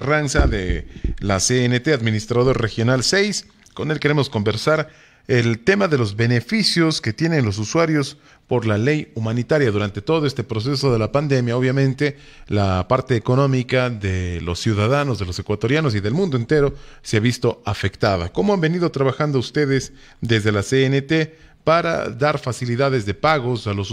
Ranza de la CNT, administrador regional 6. Con él queremos conversar el tema de los beneficios que tienen los usuarios por la ley humanitaria durante todo este proceso de la pandemia. Obviamente, la parte económica de los ciudadanos, de los ecuatorianos y del mundo entero se ha visto afectada. ¿Cómo han venido trabajando ustedes desde la CNT para dar facilidades de pagos a los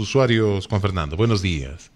usuarios, Juan Fernando? Buenos días.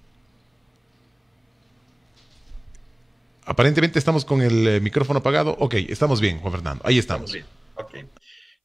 Aparentemente estamos con el eh, micrófono apagado. Ok, estamos bien, Juan Fernando. Ahí estamos.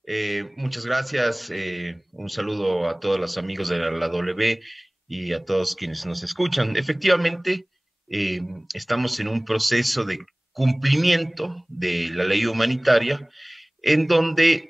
Eh, muchas gracias. Eh, un saludo a todos los amigos de la, W y a todos quienes nos escuchan. Efectivamente, estamos en un proceso de cumplimiento de la ley humanitaria en donde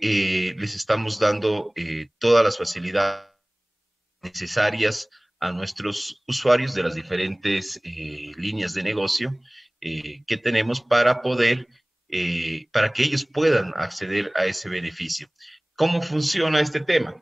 les estamos dando todas las facilidades necesarias a nuestros usuarios de las diferentes líneas de negocio eh, que tenemos para poder, eh, para que ellos puedan acceder a ese beneficio. ¿Cómo funciona este tema?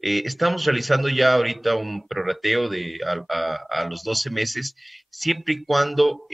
Eh, estamos realizando ya ahorita un prorrateo de a, los 12 meses, siempre y cuando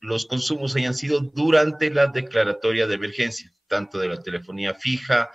los consumos hayan sido durante la declaratoria de emergencia, tanto de la telefonía fija,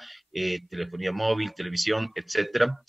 telefonía móvil, televisión, etcétera.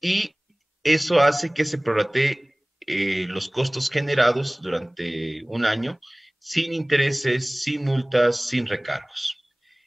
Y eso hace que se prorratee eh, los costos generados durante un año sin intereses, sin multas, sin recargos.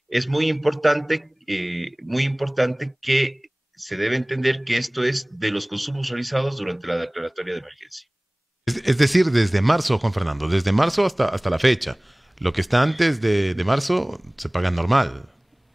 Es muy importante, eh, muy importante que se debe entender que esto es de los consumos realizados durante la declaratoria de emergencia. Es, decir, desde marzo, Juan Fernando, desde marzo hasta, hasta la fecha. Lo que está antes de, marzo se paga normal.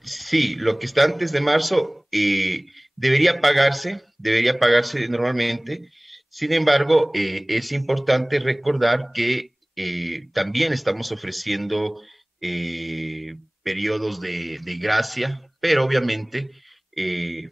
Sí, lo que está antes de marzo eh, debería pagarse, debería pagarse normalmente. Sin embargo, eh, es importante recordar que eh, también estamos ofreciendo eh, periodos de, gracia, pero obviamente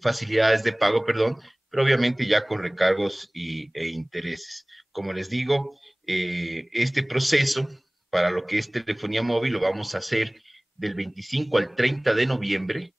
facilidades de pago, perdón, pero obviamente ya con recargos y, e intereses. Como les digo, este proceso para lo que es telefonía móvil lo vamos a hacer del 25 al 30 de noviembre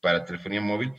para telefonía móvil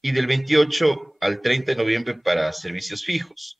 y del 28 al 30 de noviembre para servicios fijos.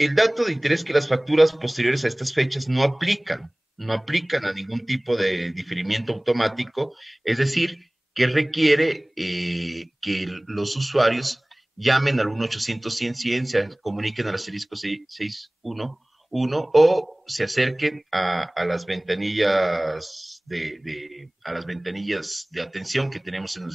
El dato de interés que las facturas posteriores a estas fechas no aplican, no aplican a ningún tipo de diferimiento automático, es decir, que requiere eh, que los usuarios llamen al 1-800-100-100, se comuniquen a la Serisco 611 o se acerquen a, las ventanillas de, a las ventanillas de atención que tenemos en los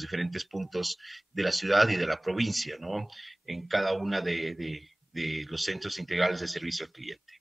diferentes puntos de la ciudad y de la provincia, ¿no? En cada una de los centros integrales de servicio al cliente.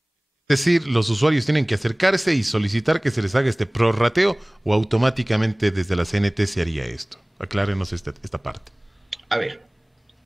Es decir, los usuarios tienen que acercarse y solicitar que se les haga este prorrateo o automáticamente desde la CNT se haría esto. Aclárenos esta, esta parte. A ver,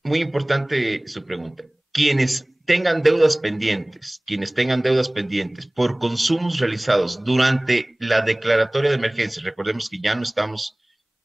muy importante su pregunta. Quienes tengan deudas pendientes, quienes tengan deudas pendientes por consumos realizados durante la declaratoria de emergencia, recordemos que ya no estamos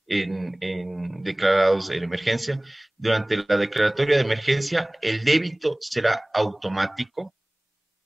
en, declarados en emergencia. Durante la declaratoria de emergencia, el débito será automático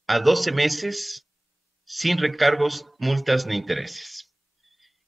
a 12 meses sin recargos, multas ni intereses.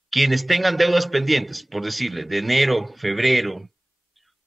Quienes tengan deudas pendientes, por decirle, de enero, febrero,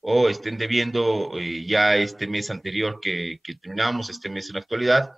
o estén debiendo eh, ya este mes anterior que, que terminamos, este mes en la actualidad,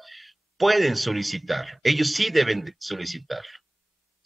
pueden solicitar. Ellos sí deben solicitarlo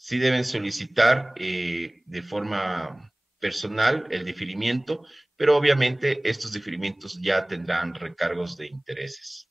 sí deben solicitar eh, de forma personal el diferimiento, pero obviamente estos diferimientos ya tendrán recargos de intereses.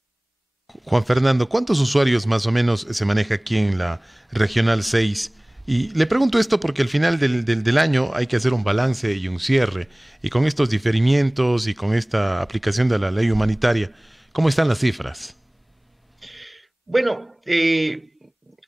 Juan Fernando, ¿cuántos usuarios más o menos se maneja aquí en la Regional 6? Y le pregunto esto porque al final del, del, año hay que hacer un balance y un cierre. Y con estos diferimientos y con esta aplicación de la ley humanitaria, ¿cómo están las cifras? Bueno, eh,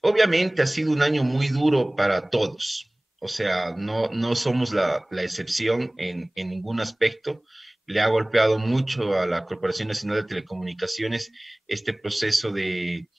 Obviamente ha sido un año muy duro para todos, o sea, no, no somos la, excepción en, ningún aspecto. Le ha golpeado mucho a la Corporación Nacional de Telecomunicaciones este proceso de,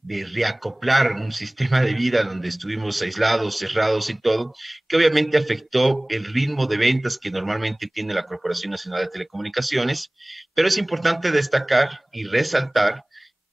de reacoplar un sistema de vida donde estuvimos aislados, cerrados y todo, que obviamente afectó el ritmo de ventas que normalmente tiene la Corporación Nacional de Telecomunicaciones, pero es importante destacar y resaltar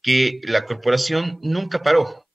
que la corporación nunca paró,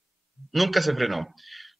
nunca se frenó.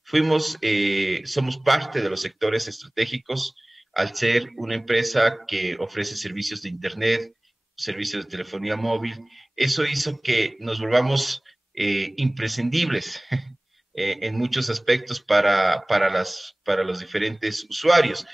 Fuimos, eh, somos parte de los sectores estratégicos al ser una empresa que ofrece servicios de Internet, servicios de telefonía móvil. Eso hizo que nos volvamos eh, imprescindibles en muchos aspectos para, para, las, para los diferentes usuarios.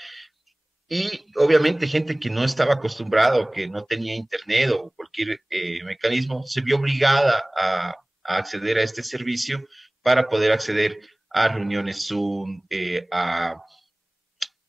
Y obviamente gente que no estaba acostumbrada o que no tenía internet o cualquier mecanismo se vio obligada a, acceder a este servicio para poder acceder a reuniones Zoom, a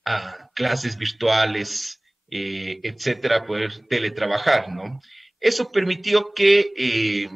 a clases virtuales, eh, etcétera, poder teletrabajar, ¿no? Eso permitió que eh,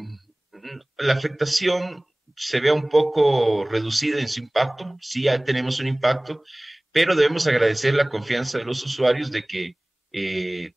la afectación se vea un poco reducida en su impacto, sí ya tenemos un impacto, pero debemos agradecer la confianza de los usuarios de que eh,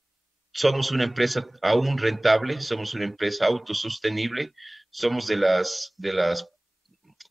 somos una empresa aún rentable, somos una empresa autosostenible, somos de las, de las,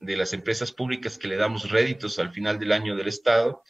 de las empresas públicas que le damos réditos al final del año del Estado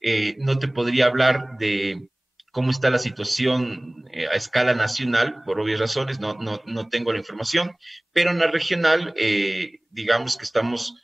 eh, no te podría hablar de cómo está la situación eh, a escala nacional, por obvias razones, no, no, tengo la información, pero en la regional, eh, digamos que estamos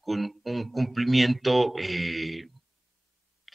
con un cumplimiento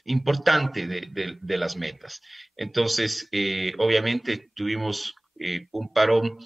importante de, las metas. Entonces, obviamente tuvimos un parón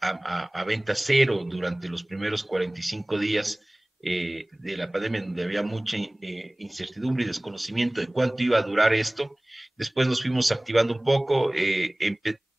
a, a, venta cero durante los primeros 45 días eh, de la pandemia, donde había mucha eh, incertidumbre y desconocimiento de cuánto iba a durar esto. Después nos fuimos activando un poco, eh,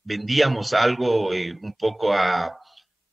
vendíamos algo un poco a,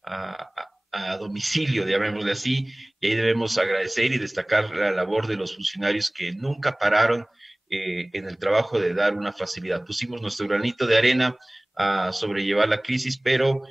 a, domicilio, llamémosle así, y ahí debemos agradecer y destacar la labor de los funcionarios que nunca pararon en el trabajo de dar una facilidad. Pusimos nuestro granito de arena a sobrellevar la crisis, pero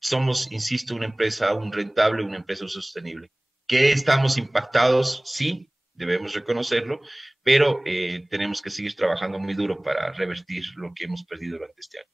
somos, insisto, una empresa aún rentable, una empresa sostenible que estamos impactados, sí, debemos reconocerlo, pero eh, tenemos que seguir trabajando muy duro para revertir lo que hemos perdido durante este año.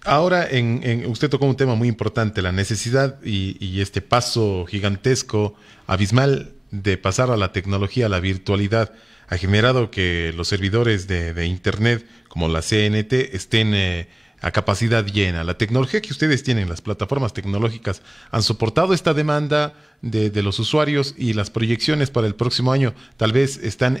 Ahora, en, usted tocó un tema muy importante, la necesidad y, este paso gigantesco, abismal de pasar a la tecnología, a la virtualidad, ha generado que los servidores de, Internet, como la CNT, estén eh, a capacidad llena. La tecnología que ustedes tienen, las plataformas tecnológicas, han soportado esta demanda de, los usuarios y las proyecciones para el próximo año tal vez están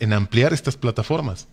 en ampliar estas plataformas.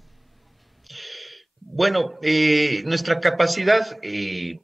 Bueno, eh, nuestra capacidad, eh,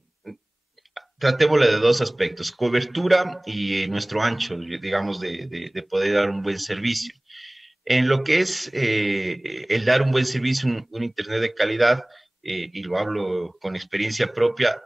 tratémosla de dos aspectos, cobertura y nuestro ancho, digamos, de, poder dar un buen servicio. En lo que es eh, el dar un buen servicio, un Internet de calidad, eh, y lo hablo con experiencia propia,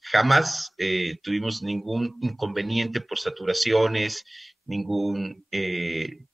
jamás eh, tuvimos ningún inconveniente por saturaciones, ningún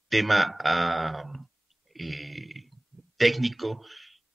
tema técnico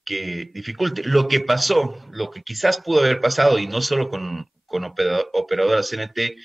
que dificulte. Lo que pasó, lo que quizás pudo haber pasado, y no solo con, con operadoras CNT,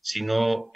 sino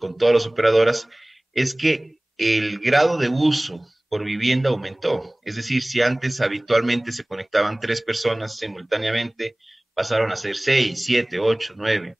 con todas las operadoras, es que el grado de uso por vivienda aumentó. Es decir, si antes habitualmente se conectaban tres personas simultáneamente, pasaron a ser seis, siete, ocho, nueve.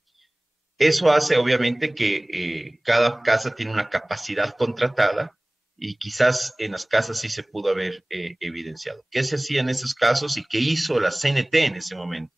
Eso hace obviamente que eh, cada casa tiene una capacidad contratada y quizás en las casas sí se pudo haber eh, evidenciado. ¿Qué se hacía en esos casos y qué hizo la CNT en ese momento?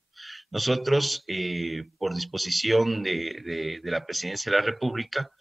Nosotros, eh, por disposición de, la Presidencia de la República,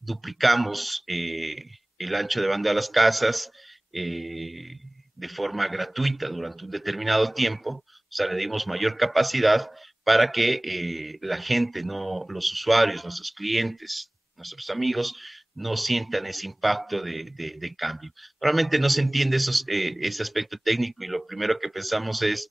duplicamos el ancho de banda de las casas eh, de forma gratuita durante un determinado tiempo, o sea, le dimos mayor capacidad para que eh, la gente, no, los usuarios, nuestros clientes, nuestros amigos, no sientan ese impacto de, cambio. Normalmente no se entiende esos, eh, ese aspecto técnico y lo primero que pensamos es,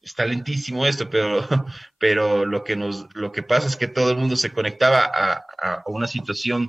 está lentísimo esto, pero, pero lo, que nos, lo que pasa es que todo el mundo se conectaba a, a una situación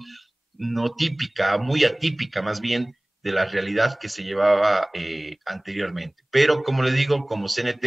no típica, muy atípica más bien de la realidad que se llevaba eh, anteriormente. Pero como le digo, como CNT,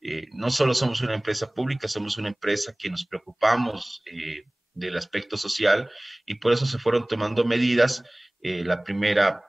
eh, no solo somos una empresa pública, somos una empresa que nos preocupamos eh, del aspecto social y por eso se fueron tomando medidas. la primera,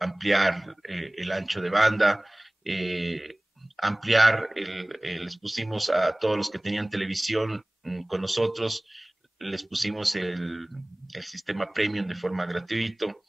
ampliar el ancho de banda, ampliar, les pusimos a todos los que tenían televisión mm, con nosotros, les pusimos el, sistema premium de forma gratuito.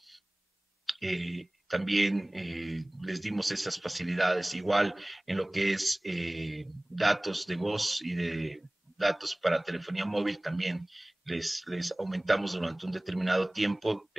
Eh, también eh, les dimos esas facilidades igual en lo que es eh, datos de voz y de datos para telefonía móvil también les, les aumentamos durante un determinado tiempo,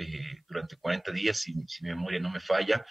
durante 40 días, si, mi memoria no me falla,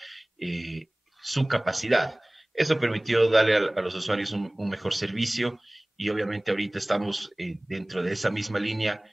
su capacidad. Eso permitió darle a, los usuarios un, mejor servicio y obviamente ahorita estamos dentro de esa misma línea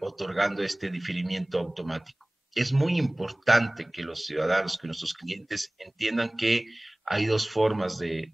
otorgando este diferimiento automático. Es muy importante que los ciudadanos, que nuestros clientes entiendan que hay dos formas de,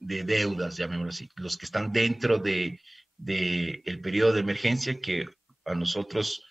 de deudas, llamémoslo así, los que están dentro de, el periodo de emergencia que a nosotros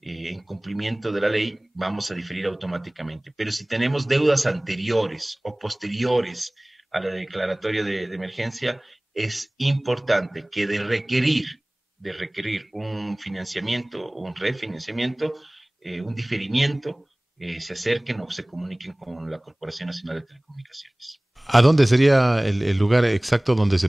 eh, en cumplimiento de la ley vamos a diferir automáticamente. Pero si tenemos deudas anteriores o posteriores a la declaratoria de, emergencia, es importante que de requerir, de requerir un financiamiento, un refinanciamiento, eh, un diferimiento, eh, se acerquen o se comuniquen con la Corporación Nacional de Telecomunicaciones. ¿A dónde sería el, lugar exacto donde se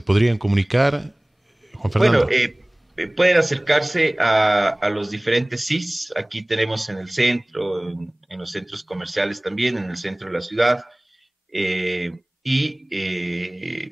podrían comunicar, Juan Fernando? Bueno, pueden acercarse a, los diferentes CIS. Aquí tenemos en el centro, en, los centros comerciales también, en el centro de la ciudad. y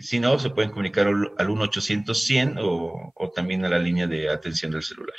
si no, se pueden comunicar al, 1-800-100 o, o también a la línea de atención del celular.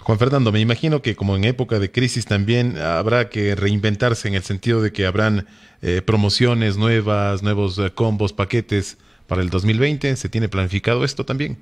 Juan Fernando, me imagino que como en época de crisis también habrá que reinventarse en el sentido de que habrán eh, promociones nuevas, nuevos eh, combos, paquetes para el 2020. ¿Se tiene planificado esto también?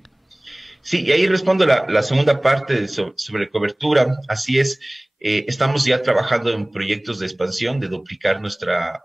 Sí, y ahí respondo la, segunda parte sobre, cobertura. Así es, eh, estamos ya trabajando en proyectos de expansión, de duplicar nuestra,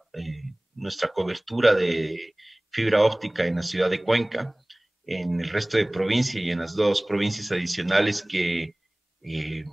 nuestra cobertura de fibra óptica en la ciudad de Cuenca, en el resto de provincia y en las dos provincias adicionales que eh,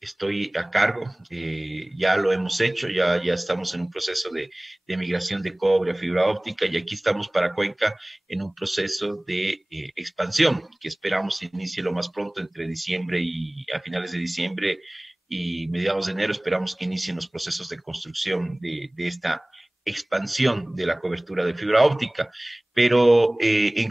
estoy a cargo, eh, ya lo hemos hecho, ya, ya estamos en un proceso de, migración de cobre a fibra óptica y aquí estamos para Cuenca en un proceso de eh, expansión que esperamos inicie lo más pronto entre diciembre y a finales de diciembre y mediados de enero esperamos que inicien los procesos de construcción de, esta expansión de la cobertura de fibra óptica. Pero eh, en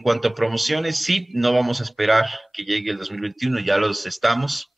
cuanto a promociones, sí, no vamos a esperar que llegue el 2021, ya los estamos,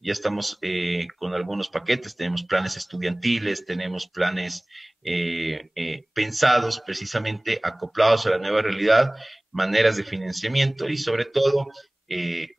ya estamos eh, con algunos paquetes, tenemos planes estudiantiles, tenemos planes eh, pensados precisamente acoplados a la nueva realidad, maneras de financiamiento y sobre todo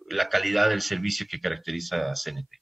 la calidad del servicio que caracteriza a CNT.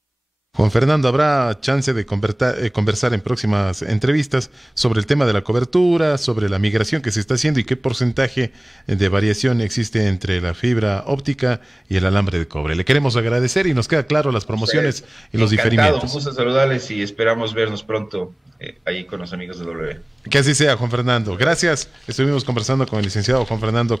Juan Fernando, habrá chance de eh, conversar en próximas entrevistas sobre el tema de la cobertura, sobre la migración que se está haciendo y qué porcentaje de variación existe entre la fibra óptica y el alambre de cobre. Le queremos agradecer y nos queda claro las promociones y los diferimientos. Un gusto saludarles y esperamos vernos pronto eh, ahí con los amigos de W. Que así sea, Juan Fernando. Gracias. Estuvimos conversando con el licenciado Juan Fernando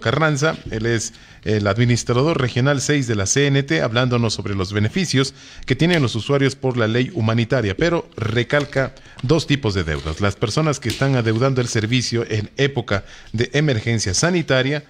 Carranza. Él es el administrador regional 6 de la CNT, hablándonos sobre los beneficios que tienen los usuarios por la ley humanitaria, pero recalca dos tipos de deudas. Las personas que están adeudando el servicio en época de emergencia sanitaria,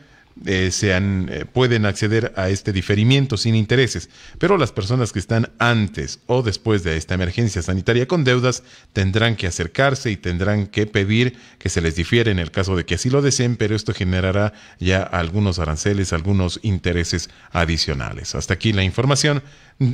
eh, sean, eh, pueden acceder a este diferimiento sin intereses, pero las personas que están antes o después de esta emergencia sanitaria con deudas tendrán que acercarse y tendrán que pedir que se les difiere en el caso de que así lo deseen, pero esto generará ya algunos aranceles, algunos intereses adicionales. Hasta aquí la información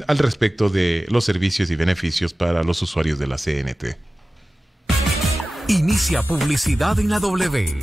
al respecto de los servicios y beneficios para los usuarios de la CNT. Inicia publicidad en la W.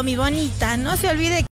Mi bonita, no se olvide